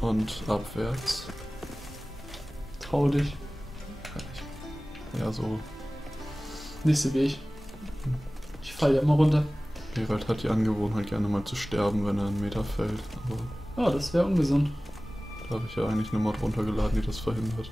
und abwärts. Trau dich. Ja, so. Nicht so wie ich. Ich fall ja immer runter. Gerald hat die Angewohnheit, gerne mal zu sterben, wenn er einen Meter fällt. Aber Oh, das wäre ungesund. da habe ich ja eigentlich eine Mod runtergeladen, die das verhindert.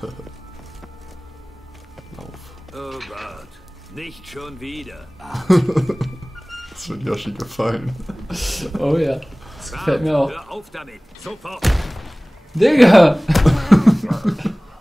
Lauf. Oh Gott, nicht schon wieder. Das wird Yoshi gefallen. Oh ja. Das gefällt mir auch. Hör auf damit, sofort. Digga!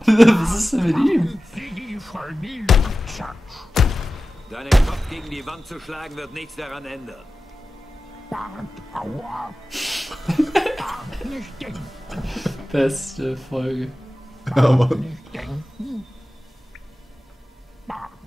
Was ist denn mit ihm? Deinen Kopf gegen die Wand zu schlagen wird nichts daran ändern. Beste Folge. Ja, Mann. nicht denken.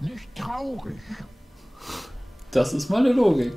Nicht traurig. Das ist meine Logik.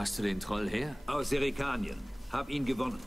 Hast du den Troll her? Aus Serikanien. Hab ihn gewonnen.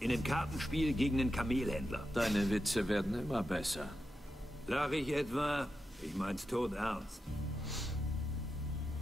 In einem Kartenspiel gegen einen Kamelhändler. Deine Witze werden immer besser. Lach ich etwa? Ich mein's tot ernst.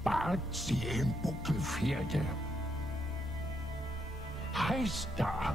Bart sie im Buckelpferde. Heißt da.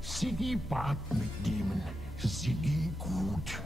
Siggi Bart mitnehmen. Siggi gut.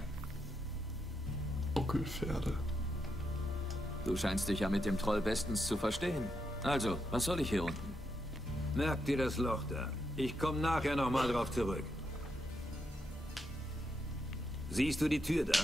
Buckelpferde. Du scheinst dich ja mit dem Troll bestens zu verstehen. Also, was soll ich hier unten? Merk dir das Loch da. Ich komme nachher nochmal drauf zurück. Siehst du die Tür da?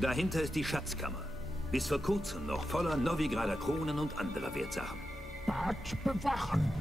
Dahinter ist die Schatzkammer. Bis vor kurzem noch voller Novigrader Kronen und anderer Wertsachen. Bart bewachen.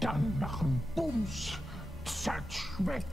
Dann machen Bums. Zatsch weg.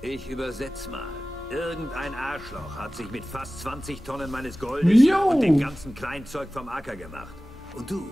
Ich übersetz mal. Irgendein Arschloch hat sich mit fast 20 Tonnen meines Goldes Jo. und dem ganzen Kleinzeug vom Acker gemacht. Und du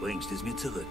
bringst es mir zurück.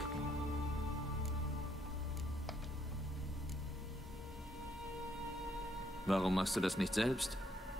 Warum machst du das nicht selbst?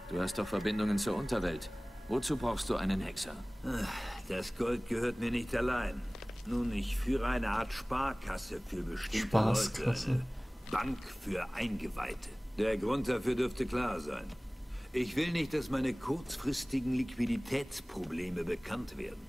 Du hast doch Verbindungen zur Unterwelt. Wozu brauchst du einen Hexer? Das Gold gehört mir nicht allein. Nun, ich führe eine Art Sparkasse für bestimmte Spaßkasse. Leute. Eine Bank für Eingeweihte. Der Grund dafür dürfte klar sein. Ich will nicht, dass meine kurzfristigen Liquiditätsprobleme bekannt werden.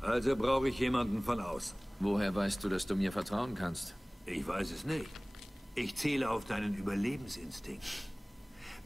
Also brauche ich jemanden von außen. Woher weißt du, dass du mir vertrauen kannst? Ich weiß es nicht. Ich zähle auf deinen Überlebensinstinkt.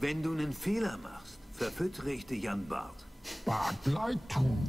Wenn du einen Fehler machst, verfüttere ich dich an Bart. Bart leid tun.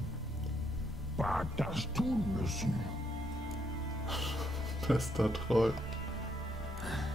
Bart das tun müssen. Bester Troll.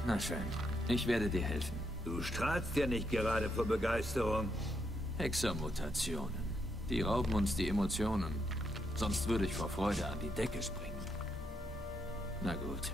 Na schön, ich werde dir helfen. Du strahlst ja nicht gerade vor Begeisterung. Hexermutationen. Die rauben uns die Emotionen. Sonst würde ich vor Freude an die Decke springen. Na gut.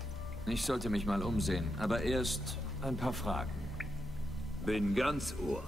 Ich sollte mich mal umsehen, aber erst ein paar Fragen. Bin ganz Ohr.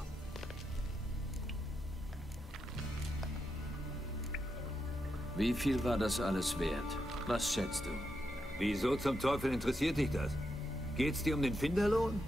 Wie viel war das alles wert? Was schätzt du? Wieso zum Teufel interessiert dich das? Geht's dir um den Finderlohn?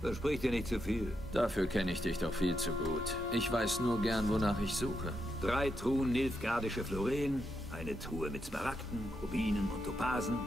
Versprich dir nicht zu viel. Dafür kenne ich dich doch viel zu gut. Ich weiß nur gern, wonach ich suche. Drei Truhen nilfgardische Floren, eine Truhe mit Smaragden, Rubinen und Topasen,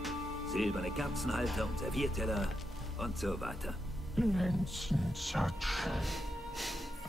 silberne Kerzenhalter und Servierteller und so weiter. Glänzen, Zatsch.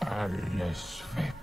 Alles weg.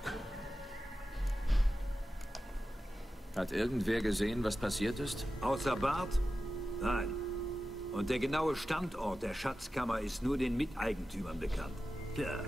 Hat irgendwer gesehen, was passiert ist? Außer Bart? Nein. Und der genaue Standort der Schatzkammer ist nur den Miteigentümern bekannt. Tja,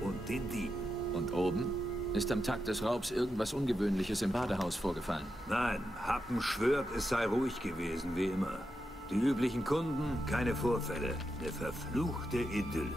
und den Dieben. Und oben? Ist am Tag des Raubs irgendwas Ungewöhnliches im Badehaus vorgefallen? Nein, Happen schwört, es sei ruhig gewesen, wie immer. Die üblichen Kunden, keine Vorfälle. Eine verfluchte Idylle.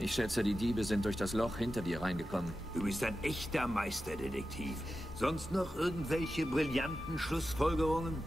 Ich schätze, die Diebe sind durch das Loch hinter dir reingekommen. Du bist ein echter Meisterdetektiv. Sonst noch irgendwelche brillanten Schlussfolgerungen?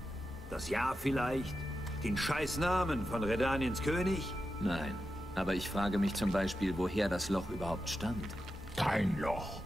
Das Jahr vielleicht? Den Scheißnamen von Redaniens König? Nein. Aber ich frage mich zum Beispiel, woher das Loch überhaupt stammt. Kein Loch.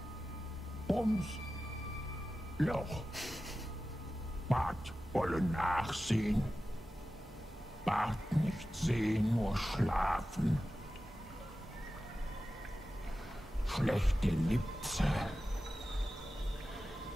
Bums. Loch. Bart wolle nachsehen. Bart nicht sehen, nur schlafen. Schlechte Lipze.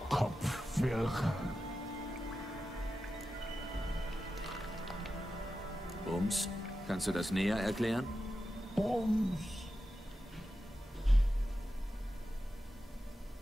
Kopfwirr. Bums, kannst du das näher erklären? Bums.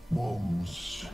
Bums.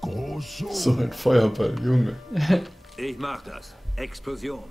Groß so. So ein Feuerball, Junge. Ich mach das. Explosion.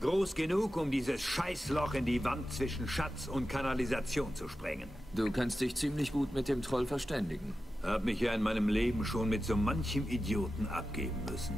Groß genug, um dieses Scheißloch in die Wand zwischen Schatz und Kanalisation zu sprengen. Du kannst dich ziemlich gut mit dem Troll verständigen. Hab mich ja in meinem Leben schon mit so manchem Idioten abgeben müssen.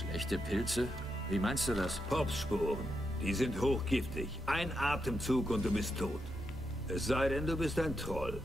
Schlechte Pilze? Wie meinst du das? Popspuren. Die sind hochgiftig. Ein Atemzug und du bist tot. Es sei denn, du bist ein Troll.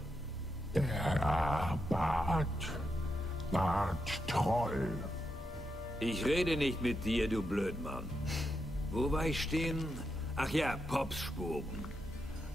Der Bart. Bart Troll. Ich rede nicht mit dir, du Blödmann. Wo war ich stehen? Ach ja, Popspuren.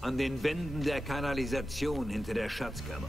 An den Wänden der Kanalisation hinter der Schatzkammer.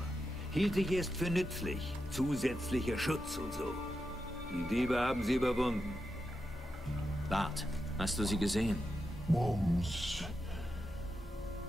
Hielt ich erst für nützlich. Zusätzlicher Schutz und so. Die Diebe haben sie überwunden. Bart, hast du sie gesehen? Bums.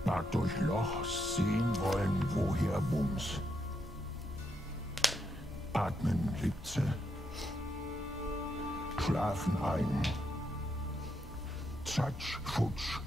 Bart durch Loch sehen wollen, woher Bums. Atmen, Lipze. Schlafen ein. Zatsch, Futsch.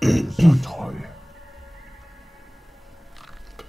Böser Troll.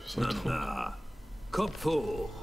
So trocken. Na, Kopf hoch.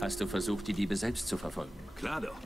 Hast du versucht, die Diebe selbst zu verfolgen? Klar doch.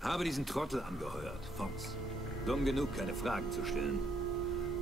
Habe diesen Trottel angeheuert, Fons. Dumm genug, keine Fragen zu stellen.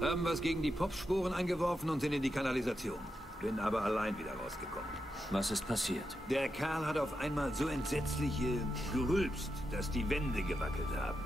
Haben was gegen die Popsporen eingeworfen und sind in die Kanalisation. Bin aber allein wieder rausgekommen. Was ist passiert? Der Kerl hat auf einmal so entsetzliche gerülpst, dass die Wände gewackelt haben.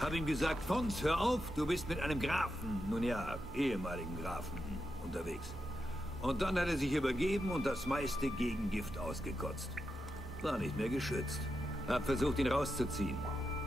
Hab ihm gesagt, Fons, hör auf, du bist mit einem Grafen, nun ja, ehemaligen Grafen, unterwegs. Und dann hat er sich übergeben und das meiste Gegengift ausgekotzt. War nicht mehr geschützt. Hab versucht, ihn rauszuziehen.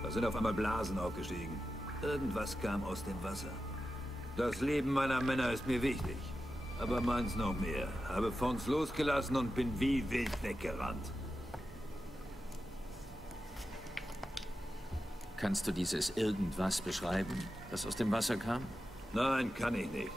Da sind auf einmal Blasen aufgestiegen. Irgendwas kam aus dem Wasser. Das Leben meiner Männer ist mir wichtig. Aber meins noch mehr. Habe Fons losgelassen und bin wie wild weggerannt. Kannst du dieses Irgendwas beschreiben, das aus dem Wasser kam? Nein, kann ich nicht.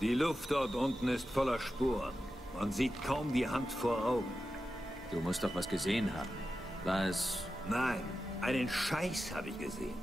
Die Luft dort unten ist voller Spuren. Man sieht kaum die Hand vor Augen. Du musst doch was gesehen haben. War es... Nein, einen Scheiß habe ich gesehen.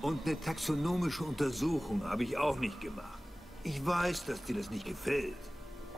Und eine taxonomische Untersuchung habe ich auch nicht gemacht. Ich weiß, dass dir das nicht gefällt.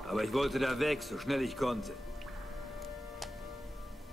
Aber ich wollte da weg, so schnell ich konnte.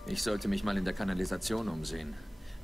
Ich sollte mich mal in der Kanalisation umsehen.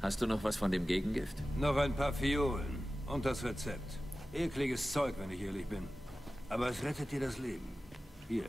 Hast du noch was von dem Gegengift? Noch ein paar Fiolen und das Rezept. Ekliges Zeug, wenn ich ehrlich bin. Aber es rettet dir das Leben. Hier.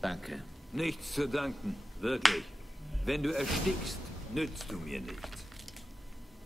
Danke. Nichts zu danken, wirklich. Wenn du erstickst, nützt du mir nichts.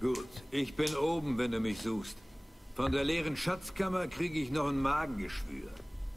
Gut, ich bin oben, wenn du mich suchst. Von der leeren Schatzkammer kriege ich noch ein Magengeschwür.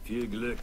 Viel Glück.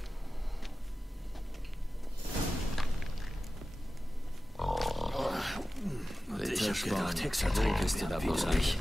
Ich hab gedacht, Hexer bist du da bloß nicht.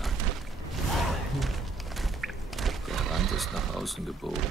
Der Rand ist nach außen gebogen.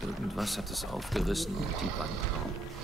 Irgendwas hat es aufgerissen und die Wand auch.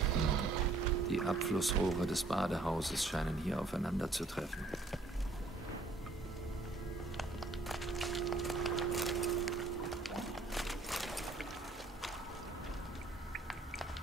Die Abflussrohre des Badehauses scheinen hier aufeinander zu treffen.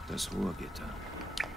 Das Rohrgitter.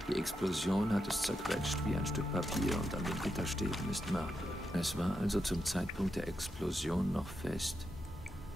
Die Explosion hat es zerquetscht wie ein Stück Papier und an den Gitterstäben ist Mörtel. Es war also zum Zeitpunkt der Explosion noch fest.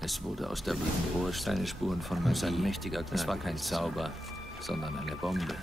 Es wurde aus der Rohrsteine Spuren von. Ein mächtiger Knall. Es war kein Zauber, sondern eine Bombe.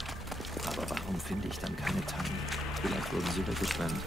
Aber warum finde ich dann keine Tannen? Vielleicht wurden sie weggeschwemmt.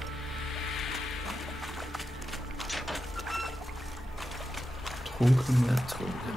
Trunkene. Ertrunkene.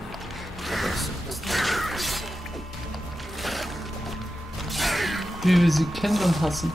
Wie wir sie kennen und hassen.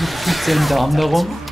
Wie kriegt den Darm darum?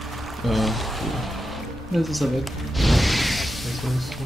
Äh, Jetzt ist er weg. was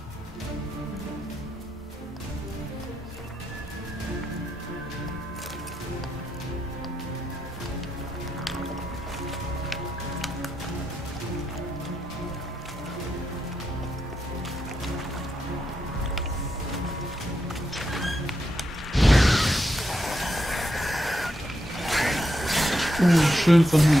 schön von hinten.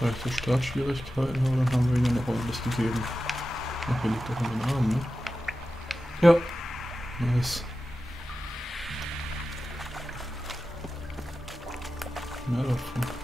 Leichte Startschwierigkeiten, aber dann haben wir ihn ja noch ordentlich gegeben. Ach, hier liegt doch in den Armen, ne? Ja. Nice. Mehr davon.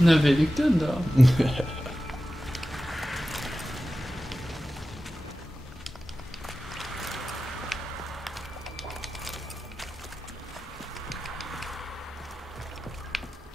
Na, wer liegt denn da?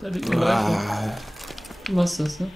Da liegt eine Leiche. Ah, Du machst das, ne?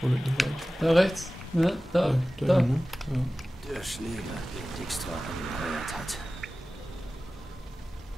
wo liegt die Leiche? Da rechts. Ne? Da, Ja, der, da. ne? Ja. Der Schläger, den Dijkstra angeheuert hat.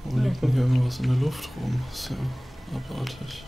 Wo liegt denn hier irgendwas in der Luft rum? Ist ja abartig.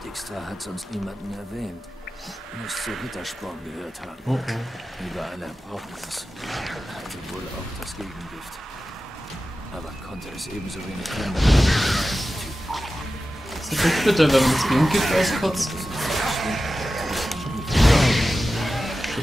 Dijkstra hat sonst niemanden erwähnt. Muss zu Rittersporn gehört haben. Oh oh. Überall erbrochen es. Hatte wohl auch das Gegengift. Aber konnte es ebenso wenig können. Das ist echt bitter, wenn man das Gegengift auskotzt.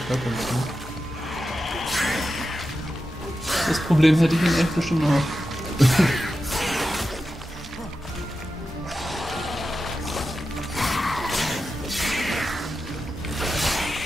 Happens, ne? Das Problem hätte ich ihn echt bestimmt auch.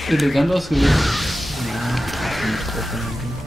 Elegant ausgewählt. Nicht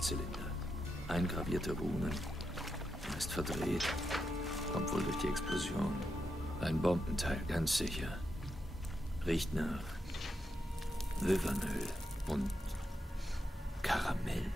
Silberzylinder. Eingravierte Runen. Er ist verdreht. Kommt wohl durch die Explosion. Ein Bombenteil, ganz sicher. Riecht nach Silbernöl und Karamell.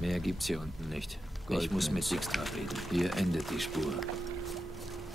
Mehr gibt's hier unten nicht. Ich muss mit Dijkstra reden. Hier endet die Spur.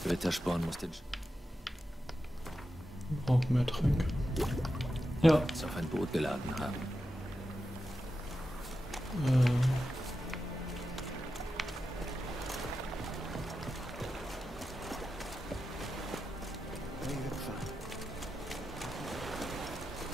Rittersporn muss den Wir brauchen mehr Tränke. Ja, auf ein Boot geladen haben.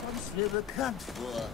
Kommst mir bekannt vor.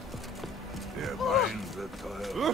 Der Wein wird teurer.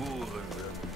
Uhren werden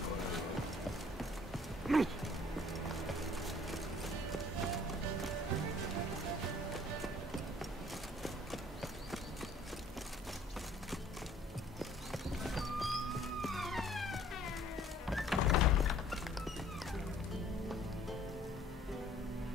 teurer.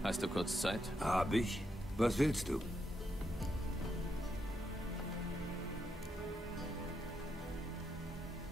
Hast du kurz Zeit? Hab ich? Was willst du?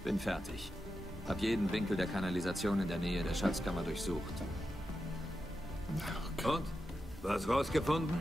Bin fertig. Hab jeden Winkel der Kanalisation in der Nähe der Schatzkammer durchsucht. Und? Was rausgefunden?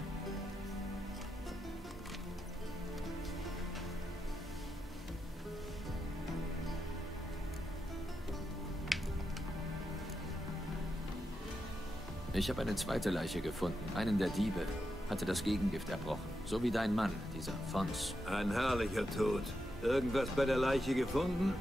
Ich habe eine zweite Leiche gefunden. Einen der Diebe. Hatte das Gegengift erbrochen. So wie dein Mann, dieser Fons. Ein herrlicher Tod. Irgendwas bei der Leiche gefunden?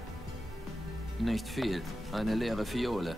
Nicht viel. Eine leere Fiole.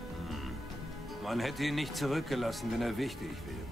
Man hätte ihn nicht zurückgelassen, wenn er wichtig wäre.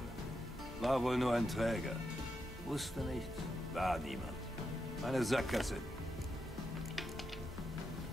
War wohl nur ein Träger. Wusste nichts. War niemand. Eine Sackgasse.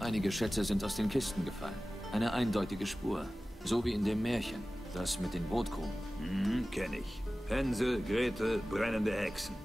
Einige Schätze sind aus den Kisten gefallen. Eine eindeutige Spur. So wie in dem Märchen. Das mit den Brotkrumen. Hm, kenn ich. Hänsel, Gretel, brennende Hexen.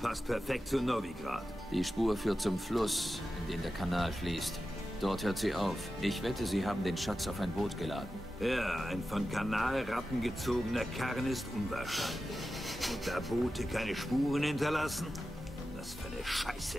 Passt perfekt zu Novigrad. Die Spur führt zum Fluss, in den der Kanal fließt. Dort hört sie auf. Ich wette, sie haben den Schatz auf ein Boot geladen. Ja, ein von Kanalratten gezogener Karren ist unwahrscheinlich. Und da Boote keine Spuren hinterlassen? Was für eine Scheiße.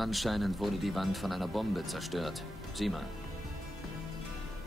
Anscheinend wurde die Wand von einer Bombe zerstört. Sieh mal.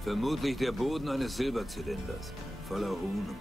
Vermutlich der Boden eines Silberzylinders. Voller Runen.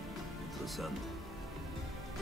Interessant.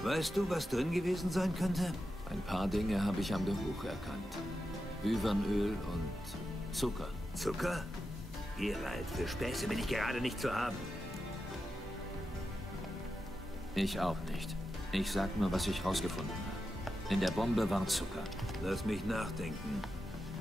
Weißt du, was drin gewesen sein könnte? Ein paar Dinge habe ich am Geruch erkannt. Büvernöl und Zucker. Zucker? Gerald, für Späße bin ich gerade nicht zu haben. Ich auch nicht. Ich sag nur, was ich rausgefunden habe. In der Bombe war Zucker. Lass mich nachdenken.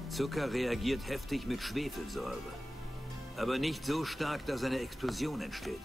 Zucker reagiert heftig mit Schwefelsäure. Aber nicht so stark, dass eine Explosion entsteht.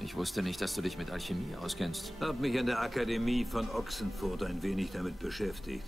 Ich wusste nicht, dass du dich mit Alchemie auskennst. Hab mich an der Akademie von Ochsenfurt ein wenig damit beschäftigt.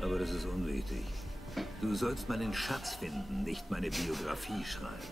Aber das ist unwichtig. Du sollst meinen Schatz finden, nicht meine Biografie schreiben.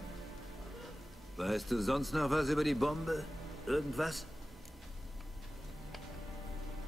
Weißt du sonst noch was über die Bombe? Irgendwas?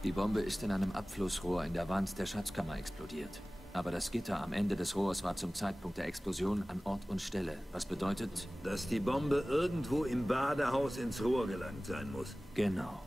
Die Bombe ist in einem Abflussrohr in der Wand der Schatzkammer explodiert. Aber das Gitter am Ende des Rohrs war zum Zeitpunkt der Explosion an Ort und Stelle. Was bedeutet? Dass die Bombe irgendwo im Badehaus ins Rohr gelangt sein muss. Genau.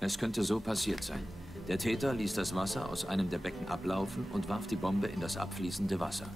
Es könnte so passiert sein. Der Täter ließ das Wasser aus einem der Becken ablaufen und warf die Bombe in das abfließende Wasser.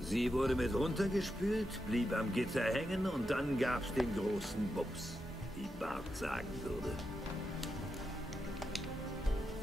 Sie wurde mit runtergespült, blieb am Gitter hängen und dann gab's den großen Bums, wie Bart sagen würde.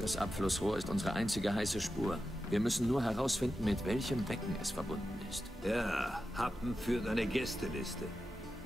Das Abflussrohr ist unsere einzige heiße Spur. Wir müssen nur herausfinden, mit welchem Becken es verbunden ist. Ja, Happen führt eine Gästeliste.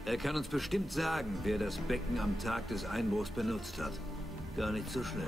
Er kann uns bestimmt sagen, wer das Becken am Tag des Einbruchs benutzt hat. Gar nicht so schlecht.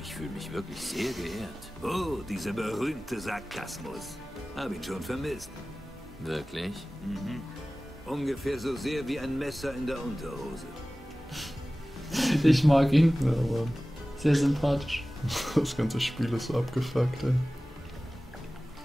Ich fühle mich wirklich sehr geehrt. Oh, dieser berühmte Sarkasmus. Hab ihn schon vermisst. Wirklich? Ungefähr so sehr wie ein Messer in der Unterhose. Ich mag ihn. Aber Sehr sympathisch. das ganze Spiel ist so abgefuckt, ey.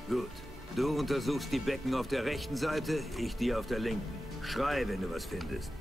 Gut. Du untersuchst die Becken auf der rechten Seite, ich die auf der linken. Schrei, wenn du was findest.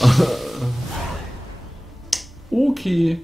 Okay.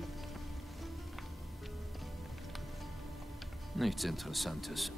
Nichts Interessantes.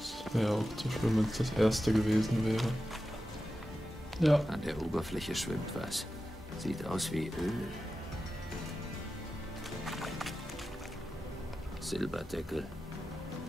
Es wäre auch zu schlimm, wenn es das erste gewesen wäre. Ja. An der Oberfläche schwimmt was. Sieht aus wie Öl. Silberdeckel.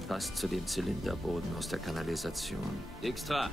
Passt zu dem Zylinderboden aus der Kanalisation. Dijkstra,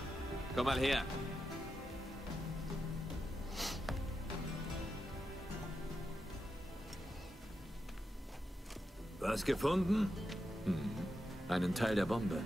komm mal her. Was gefunden? Einen Teil der Bombe.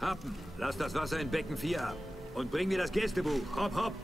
Happen, lass das Wasser in Becken 4 ab. Und bring mir das Gästebuch. Hopp, hopp.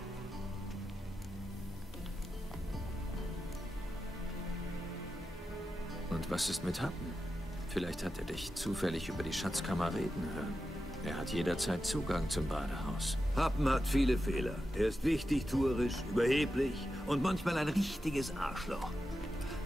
Was ist mit Happen? Vielleicht hat er dich zufällig über die Schatzkammer reden hören. Er hat jederzeit Zugang zum Badehaus. Happen hat viele Fehler. Er ist wichtig, tuerisch, überheblich und manchmal ein richtiges Arschloch.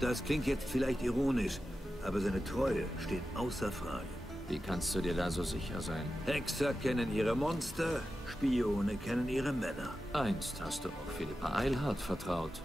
Das klingt jetzt vielleicht ironisch, aber seine Treue steht außer Frage. Wie kannst du dir da so sicher sein? Hexer kennen ihre Monster, Spione kennen ihre Männer. Einst hast du auch Philippa Eilhart vertraut.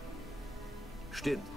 Stimmt.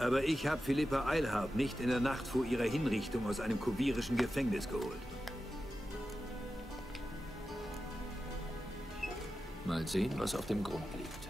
Aber ich habe Philippa Eilhart nicht in der Nacht vor ihrer Hinrichtung aus einem kuvirischen Gefängnis geholt. Mal sehen, was auf dem Grund liegt.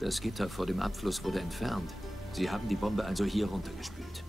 Das Gitter vor dem Abfluss wurde entfernt. Sie haben die Bombe also hier runtergespült.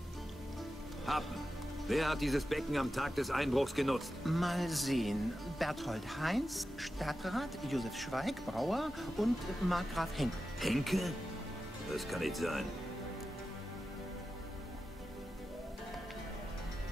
Happen, wer hat dieses Becken am Tag des Einbruchs genutzt? Mal sehen. Berthold Heinz, Stadtrat, Josef Schweig, Brauer und Markgraf Henkel. Henke? Das kann nicht sein.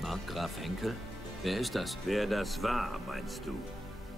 Markgraf Henkel? Wer ist das? Wer das war, meinst du?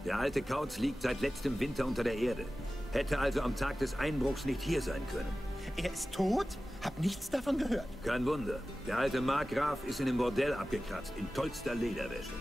Der alte Kauz liegt seit letztem Winter unter der Erde. Hätte also am Tag des Einbruchs nicht hier sein können. Er ist tot? Hab nichts davon gehört. Kein Wunder. Der alte Markgraf ist in dem Bordell abgekratzt, in tollster Lederwäsche.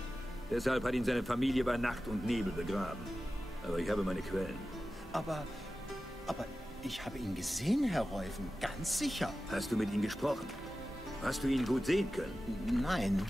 Deshalb hat ihn seine Familie bei Nacht und Nebel begraben. Aber ich habe meine Quellen. Aber, aber ich habe ihn gesehen, Herr Reuven, ganz sicher. Hast du mit ihm gesprochen? Hast du ihn gut sehen können? Nein,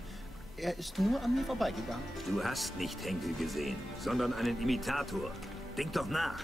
er ist nur an mir vorbeigegangen. Du hast nicht Henkel gesehen, sondern einen Imitator. Denk doch nach.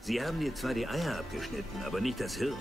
Sie haben dir zwar die Eier abgeschnitten, aber nicht das Hirn.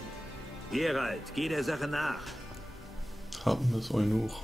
Gerald, geh der Sache nach. Haben das Eunuch.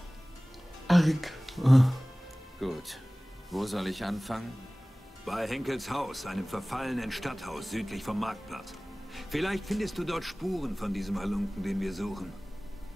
Arg. Gut. Wo soll ich anfangen? Bei Henkels Haus, einem verfallenen Stadthaus südlich vom Marktplatz. Vielleicht findest du dort Spuren von diesem Halunken, den wir suchen.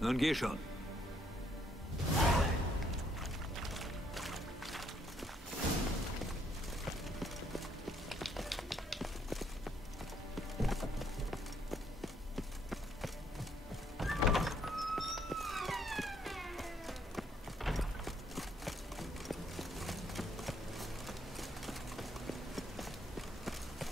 Nun geh schon.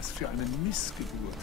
Was für eine Missgeburt.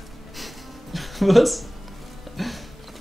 Was?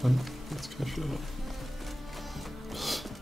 Kann, jetzt kann ich wieder.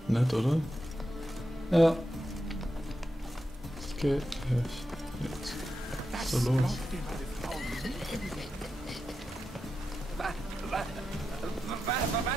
Nett, oder? Ja. Das geht echt. Jetzt. Was ist da los?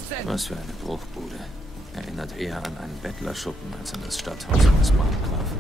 Nicht? Was für eine Bruchbude. Erinnert eher an einen Bettlerschuppen als an das Stadthaus eines Markgrafen.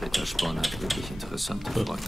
Rittersporn hat wirklich interessante Freunde.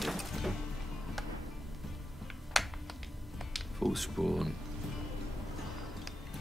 Fußspuren.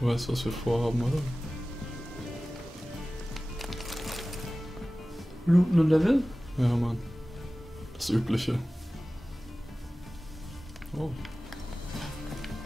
Du weißt, was wir vorhaben, oder? Looten und Level? Ja, Mann. Das Übliche. Oh,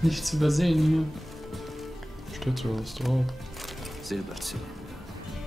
Nichts übersehen hier. steht sogar was drauf. Silberzylinder.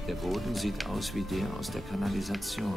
Der Boden sieht aus wie der aus der Kanalisation.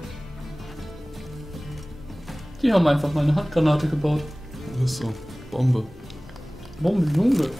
Die haben einfach mal eine Handgranate gebaut. Das ist so. Bombe. Bombe, Junge. Ja,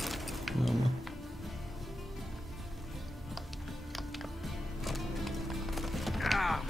Mann.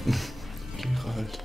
Gerald.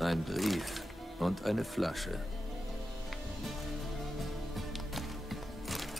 Ein Brief und eine Flasche.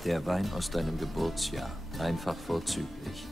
Der Wein aus deinem Geburtsjahr. Einfach vorzüglich.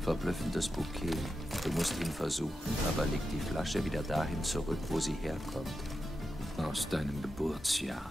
Verblüffendes Bouquet. Du musst ihn versuchen, aber leg die Flasche wieder dahin zurück, wo sie herkommt. Aus deinem Geburtsjahr.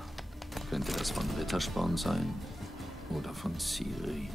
Könnte das von Rittersporn sein? Oder von Ciri?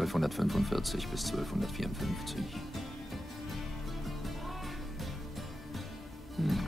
...1245 bis 1254. Hm.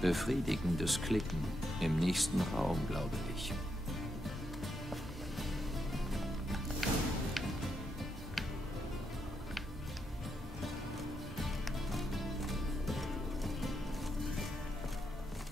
Befriedigendes Klicken. Im nächsten Raum, glaube ich.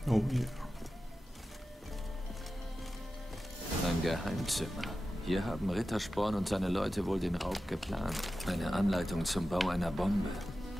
Oh yeah. Hier haben Rittersporn und seine Leute wohl den Raub geplant. Eine Anleitung zum Bau einer Bombe.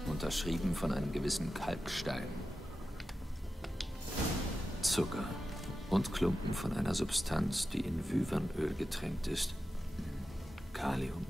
Unterschrieben von einem gewissen Kalkstein. Zucker. Und Klumpen von einer Substanz, die in Wyvernöl getränkt ist. Kalium.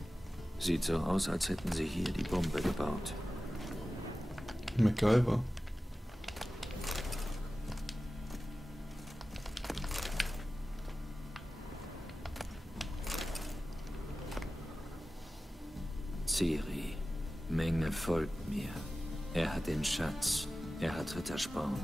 Sieht so aus, als hätten sie hier die Bombe gebaut. MacGyver. Ciri. Menge folgt mir. Er hat den Schatz. Er hat Rittersporn.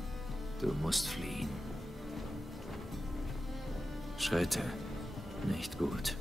Du musst fliehen. Schritte. Nicht gut.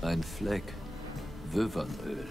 Ein Fleck. Wövernöl.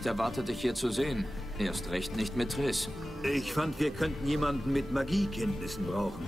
Nicht erwartet, dich hier zu sehen. Erst recht nicht mit Triss. Ich fand, wir könnten jemanden mit Magiekenntnissen brauchen.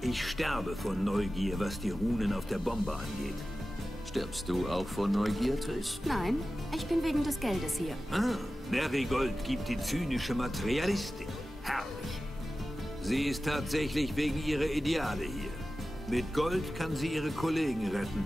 Ich sterbe vor Neugier, was die Runen auf der Bombe angeht. Stirbst du auch vor Neugier, Triss? Nein, ich bin wegen des Geldes hier. Ah, Marigold gibt die zynische Materialistin. Herrlich. Sie ist tatsächlich wegen ihrer Ideale hier. Mit Gold kann sie ihre Kollegen retten.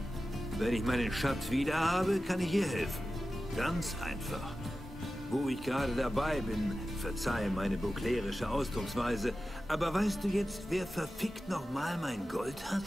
Wenn ich meinen Schatz wieder habe, kann ich ihr helfen. Ganz einfach. Wo ich gerade dabei bin, verzeih meine buklerische Ausdrucksweise, aber weißt du jetzt, wer verfickt nochmal mein Gold hat?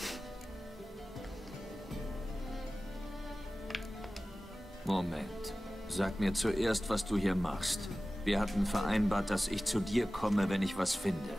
Moment. Sag mir zuerst, was du hier machst. Wir hatten vereinbart, dass ich zu dir komme, wenn ich was finde.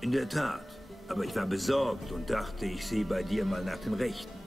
In der Tat. Aber ich war besorgt und dachte, ich sehe bei dir mal nach dem Rechten.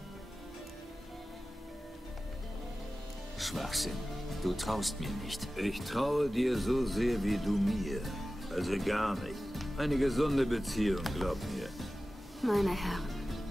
Schwachsinn. Du traust mir nicht. Ich traue dir so sehr wie du mir. Also gar nicht. Eine gesunde Beziehung, glaub mir. Meine Herren,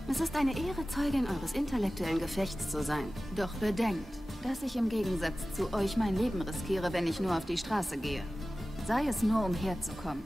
es ist eine Ehre, Zeugin eures intellektuellen Gefechts zu sein. Doch bedenkt, dass ich im Gegensatz zu euch mein Leben riskiere, wenn ich nur auf die Straße gehe. Sei es nur, um herzukommen.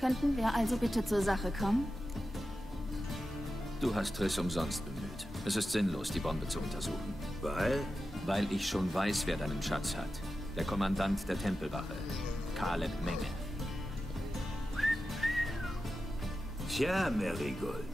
Könnten wir also bitte zur Sache kommen? Du hast Triss umsonst bemüht. Es ist sinnlos, die Bombe zu untersuchen. Weil? Weil ich schon weiß, wer deinen Schatz hat. Der Kommandant der Tempelwache. Caleb Menge. Tja, Marigold.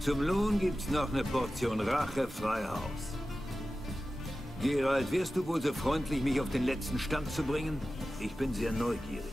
Zum Lohn gibt's noch eine Portion Rache frei Haus. Gerald, wärst du wohl so freundlich, mich auf den letzten Stand zu bringen? Ich bin sehr neugierig.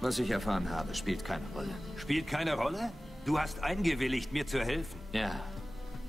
Was ich erfahren habe, spielt keine Rolle. Spielt keine Rolle? Du hast eingewilligt, mir zu helfen. Ja,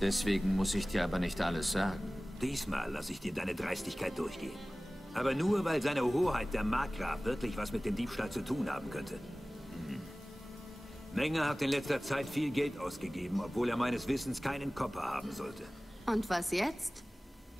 deswegen muss ich dir aber nicht alles sagen. Diesmal lasse ich dir deine Dreistigkeit durchgehen. Aber nur, weil seine Hoheit, der Markgraf, wirklich was mit dem Diebstahl zu tun haben könnte. Hm. Menge hat in letzter Zeit viel Geld ausgegeben, obwohl er meines Wissens keinen Kopper haben sollte. Und was jetzt?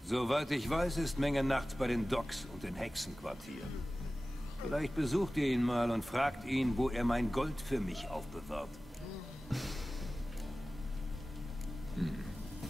Soweit ich weiß, ist Menge nachts bei den Docks und den Hexenquartieren. Vielleicht besucht ihr ihn mal und fragt ihn, wo er mein Gold für mich aufbewahrt.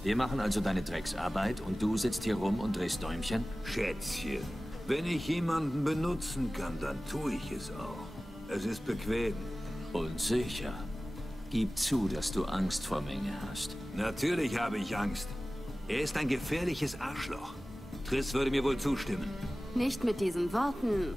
Wir machen also deine Drecksarbeit und du sitzt hier rum und drehst Däumchen? Schätzchen, wenn ich jemanden benutzen kann, dann tue ich es auch. Es ist bequem. Und sicher. Gib zu, dass du Angst vor Menge hast. Natürlich habe ich Angst. Er ist ein gefährliches Arschloch. Triss würde mir wohl zustimmen. Nicht mit diesen Worten,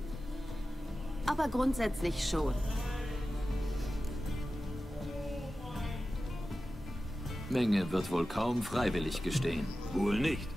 aber grundsätzlich schon. Menge wird wohl kaum freiwillig gestehen. Wohl nicht.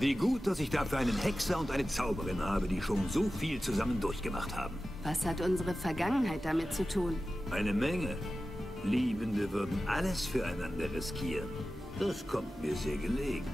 Wie gut, dass ich dafür einen Hexer und eine Zauberin habe, die schon so viel zusammen durchgemacht haben. Was hat unsere Vergangenheit damit zu tun? Eine Menge. Liebende würden alles füreinander riskieren. Das kommt mir sehr gelegen.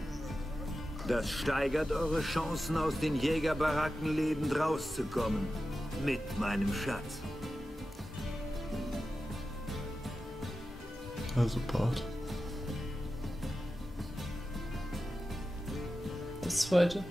Das steigert eure Chancen, aus den Jägerbaracken lebend rauszukommen. Mit meinem Schatz. Also Part. Das zweite.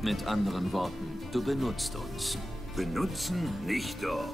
Mit anderen Worten, du benutzt uns. Benutzen? Nicht doch.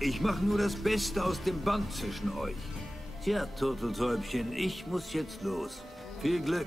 Ich mache nur das Beste aus dem Band zwischen euch. Tja, Turteltäubchen, ich muss jetzt los. Viel Glück.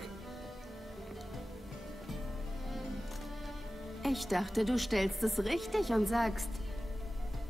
Ich dachte, du stellst es richtig und sagst,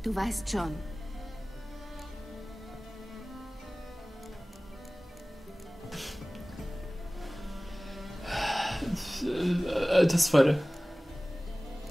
du weißt schon. Äh, das zweite.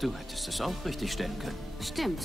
Du hättest es auch richtig stellen können. Stimmt.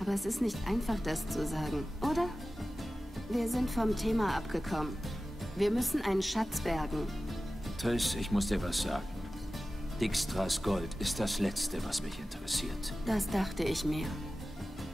Aber es ist nicht einfach, das zu sagen, oder? Wir sind vom Thema abgekommen. Wir müssen einen Schatz bergen. Triss, ich muss dir was sagen. Dijkstras Gold ist das Letzte, was mich interessiert. Das dachte ich mir.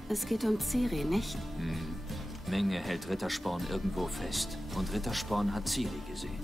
Es geht um Ciri, nicht? Hm. Menge hält Rittersporn irgendwo fest. Und Rittersporn hat Ciri gesehen.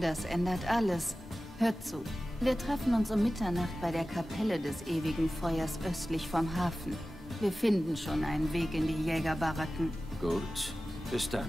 Das ändert alles. Hört zu. Wir treffen uns um Mitternacht bei der Kapelle des ewigen Feuers östlich vom Hafen. Wir finden schon einen Weg in die Jägerbaracken. Gut. Bis dann.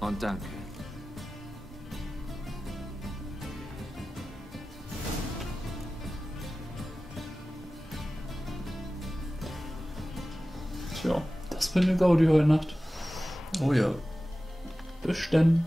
Und danke. Tja, das wird eine Gaudi heute Nacht. Oh ja. Bis dann.